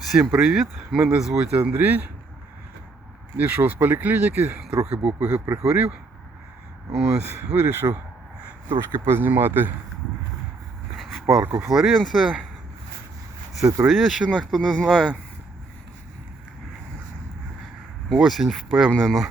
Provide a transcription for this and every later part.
Всім привіт! Мене звуть Андрій. Ішов з поліклініки, трохи був прихворів. Ось, вирішив трошки познімати в парку Флоренція. Це Троєщина, хто не знає. Осінь впевнено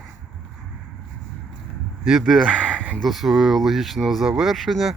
йде до свого логічного завершення.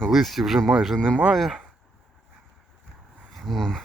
Листів вже майже немає. Вон.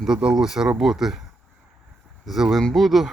Додалося роботи Зеленбуду.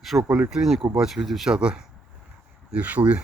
Пішов в поліклініку, бачив дівчата йшли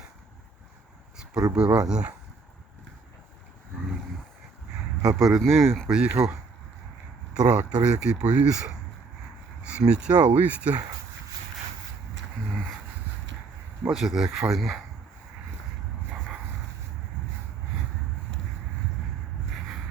з прибирання. А перед ними поїхав трактор, який повіз сміття, листя. Бачите, як файно.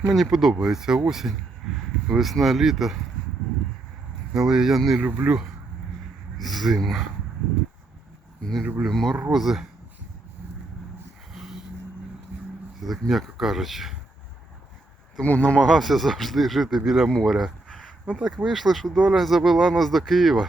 Мені подобається осінь, весна, літо. Але я не люблю зиму. Не люблю морози. Це так м'яко кажучи. Тому намагався завжди жити біля моря. Ну так вийшло, що доля завела нас до Києва.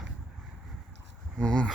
Ну,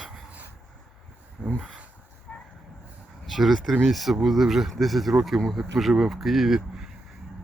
Через три місяці буде вже 10 років, як ми живемо в Києві.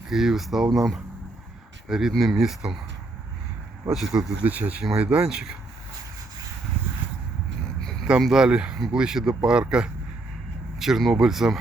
Київ став нам рідним містом. Бачите, тут дитячий майданчик. Там далі, ближче до парка чорнобильцям.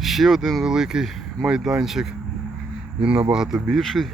Ще один великий майданчик. Він набагато більший,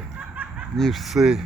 ніж цей.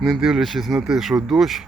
Не дивлячись на те, що дощ,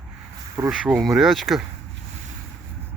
пройшов мрячка,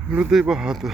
людей багато.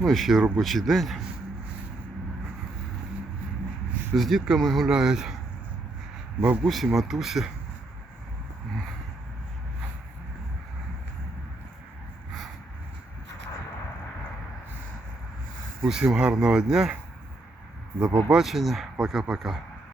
Ну і ще робочий день. З дітками гуляють. Бабусі, матусі. Усім гарного дня. До побачення. Пока-пока.